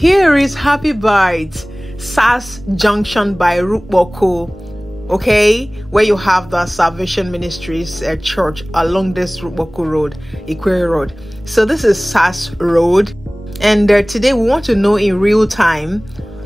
Here is Happy Bites, SARS Junction by Rukpokwu. Okay, where you have the Salvation Ministries uh, Church along this Rukpokwu Road, Ikwerre Road. So this is SARS Road, and uh, today we want to know in real time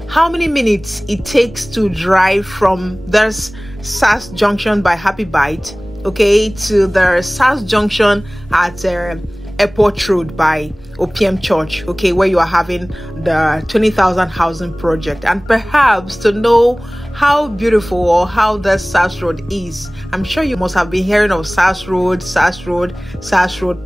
how many minutes it takes to drive from this SARS Junction by Happy Bite, okay, to the SARS Junction at. Uh, Airport Road by OPM Church, okay, where you are having the 20,000 housing project, and perhaps to know how beautiful or how the SARS Road is. I'm sure you must have been hearing of SARS Road, SARS Road, SARS Road,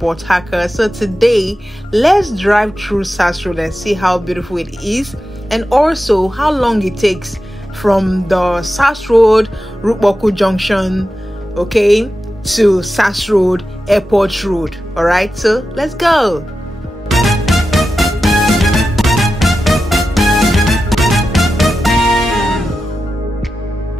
Port Harcourt. So today, let's drive through SARS Road and see how beautiful it is, and also how long it takes from the SARS Road, Rukpokwu Junction, okay, to SARS Road, Airport Road. All right, so let's go.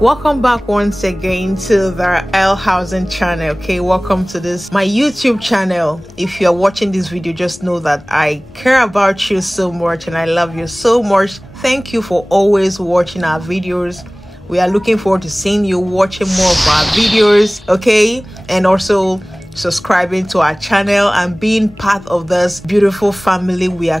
welcome back once again to the Elle housing channel okay welcome to this my youtube channel if you're watching this video just know that i care about you so much and i love you so much thank you for always watching our videos we are looking forward to seeing you watching more of our videos okay? And also subscribing to our channel and being part of this beautiful family we are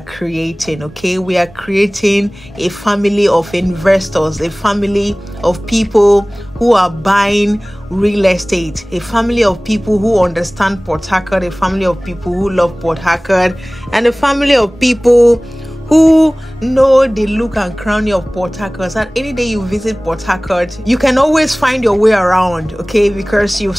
creating okay? We are creating a family of investors a family of people who are buying real estate a family of people who understand port harcourt a family of people who love port harcourt and a family of people who know the look and cranny of Port Harcourt. And any day you visit Port Harcourt, you can always find your way around, okay? Because you've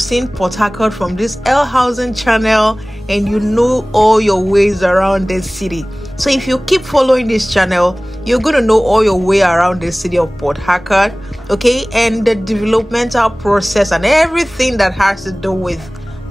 seen Port Harcourt from this Elle Housing channel and you know all your ways around this city. So if you keep following this channel, you're going to know all your way around the city of Port Harcourt, okay? And the developmental process and everything that has to do with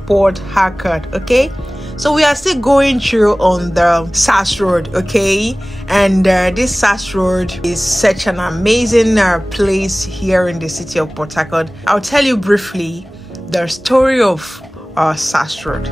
Port Harcourt, okay? So we are still going through on the SARS Road, okay? And uh, this SARS Road is such an amazing uh, place here in the city of Port Harcourt. I'll tell you briefly the story of uh, SARS Road.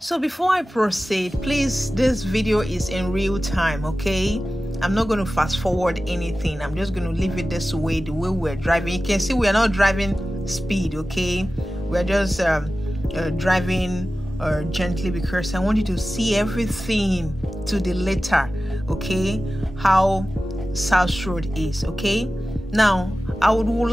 So before I proceed, please, this video is in real time, okay? I'm not going to fast forward anything. I'm just going to leave it this way, the way we're driving. You can see we are not driving speed, okay? We're just um, uh, driving uh, gently because I want you to see everything to the letter, okay? How South Road is, okay? Now, I would, would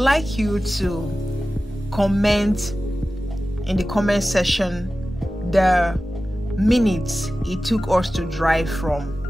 like you to comment in the comment section the minutes it took us to drive from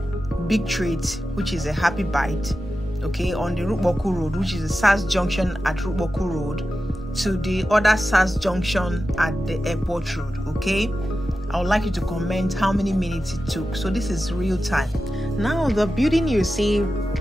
Big Treat, which is a happy bite, okay, on the Rukpokwu Road, which is a SARS junction at Rukpokwu Road, to the other SARS junction at the airport road, okay. I would like you to comment how many minutes it took. So this is real time. Now the building you see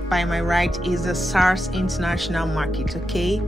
by my right is the SARS International Market, okay,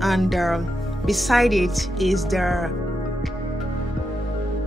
and uh, beside it is the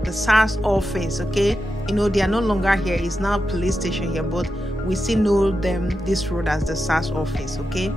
the SARS office, okay you know they are no longer here. It's now police station here but we still know them this road as the SARS office okay?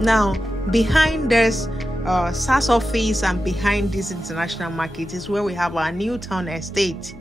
Now behind this uh, SARS office and behind this international market is where we have our new town estate.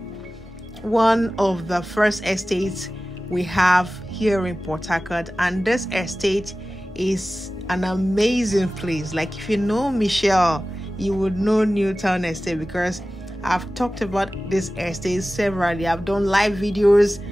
One of the first estates we have here in Port Harcourt and this estate is an amazing place. Like if you know Michelle you would know Newtown Estate because I've talked about this estate severally. I've done live videos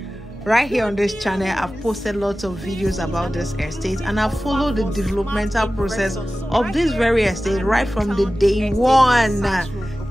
right here on this channel. I've posted lots of videos about this estate and I've followed the developmental process of this very estate right from the day one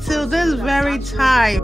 till this very time.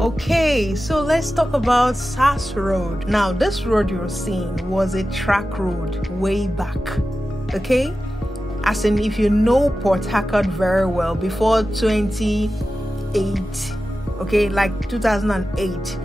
Okay, so let's talk about SARS Road. Now, this road you're seeing was a track road way back. Okay, as in if you know Port Harcourt very well before 28 okay like 2008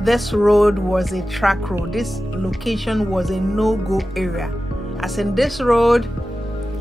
this road was a track road. This location was a no-go area. As in this road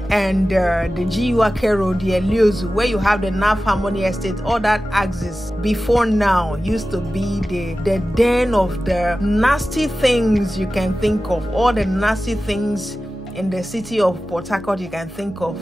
and uh, the G.U. Ake Road, the Eliozu, where you have the Nav Harmony Estate, all that axis before now used to be the, the den of the nasty things you can think of, all the nasty things in the city of Port Harcourt you can think of.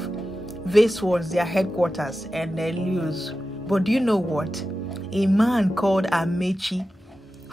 This was their headquarters and their news. But do you know what? A man called Amaechi,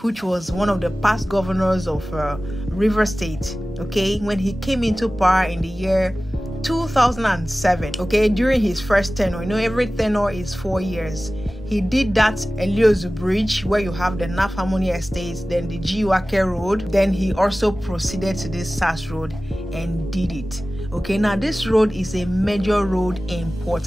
which was one of the past governors of uh, River State, okay, when he came into power in the year 2007, okay, during his first tenure, you know, every tenure is four years. He did that Eliozu Bridge where you have the North Harmony Estates, then the G.U. Ake Road. Then he also proceeded to this SARS Road and did it. Okay, now this road is a major road in Port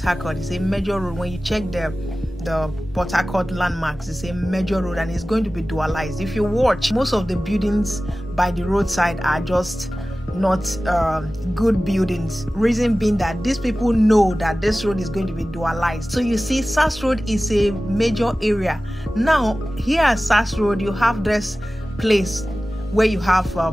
Harcourt. It's a major road. When you check the the Port Harcourt landmarks, it's a major road and it's going to be dualized. If you watch, most of the buildings by the roadside are just not uh, good buildings. Reason being that these people know that this road is going to be dualized. So you see, SARS Road is a major area. Now, here at SARS Road, you have this place where you have uh,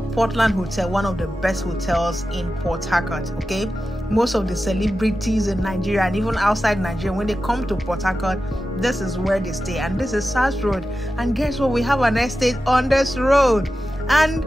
Portland Hotel, one of the best hotels in Port Harcourt. Okay, most of the celebrities in Nigeria and even outside Nigeria, when they come to Port Harcourt, this is where they stay, and this is SARS Road. And guess what? We have an estate on this road, and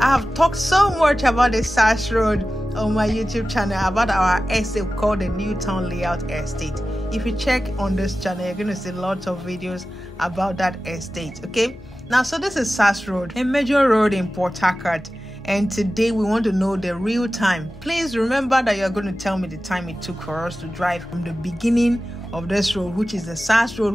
I have talked so much about the SARS Road on my YouTube channel about our estate called the Newtown Layout Estate. If you check on this channel, you're going to see lots of videos about that estate. Okay, now so this is SARS Road, a major road in Port Harcourt. And today we want to know the real time. Please remember that you're going to tell me the time it took for us to drive from the beginning of this road, which is the SARS Road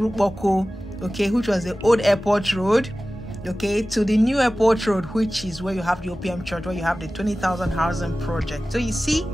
Rukpokwu, okay, which was the old airport road okay to the new airport road which is where you have the OPM church where you have the 20000 housing project so you see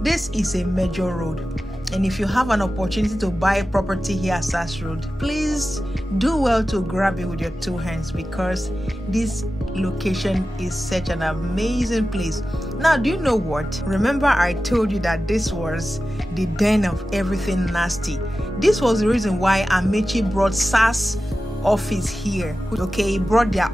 this is a major road and if you have an opportunity to buy property here at SARS Road, please do well to grab it with your two hands because this location is such an amazing place. Now, do you know what? Remember, I told you that this was the den of everything nasty. This was the reason why Amaechi brought SARS office here. Okay, he brought their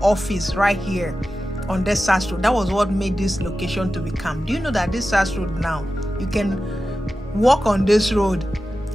office right here on this SARS road. That was what made this location to become. Do you know that this SARS road now you can walk on this road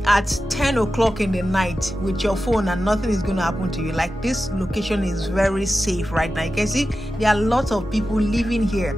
at 10 o'clock in the night with your phone and nothing is going to happen to you like this location is very safe right now you can see there are lots of people living here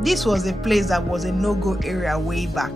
this was a place that was a no-go area way back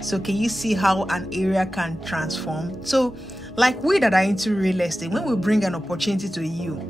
so can you see how an area can transform so like we that are into real estate, when we bring an opportunity to you,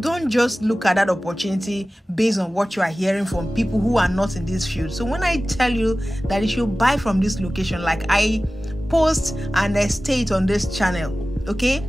don't just look at that opportunity based on what you are hearing from people who are not in this field. So when I tell you that you should buy from this location, like I post an estate on this channel, okay?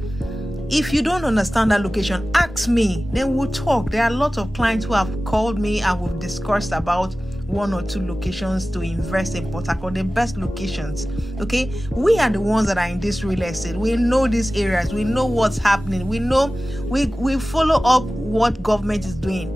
If you don't understand that location, ask me. Then we'll talk. There are a lot of clients who have called me and we've discussed about one or two locations to invest in Port Harcourt, the best locations. Okay, we are the ones that are in this real estate. We know these areas. We know what's happening. We know we we follow up what government is doing.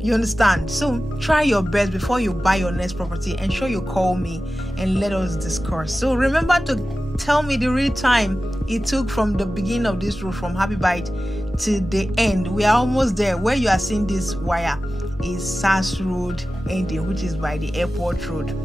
You understand? So try your best before you buy your next property. Ensure you call me and let us discuss. So remember to tell me the real time it took from the beginning of this road from Happy Bite to the end. We are almost there. Where you are seeing this wire is SARS Road ending, which is by the airport road.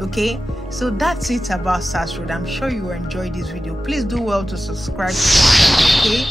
Okay, so that's it about SARS Road. I'm sure you will enjoy this video. Please do well to subscribe okay?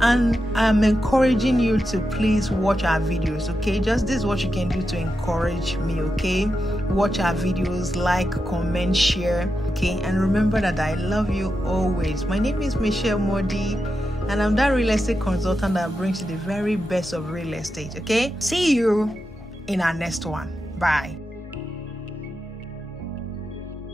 And I'm encouraging you to please watch our videos, okay? Just this is what you can do to encourage me, okay? Watch our videos, like, comment, share, okay? And remember that I love you always. My name is Michelle Modi and I'm that real estate consultant that brings you the very best of real estate. Okay, see you in our next one. Bye.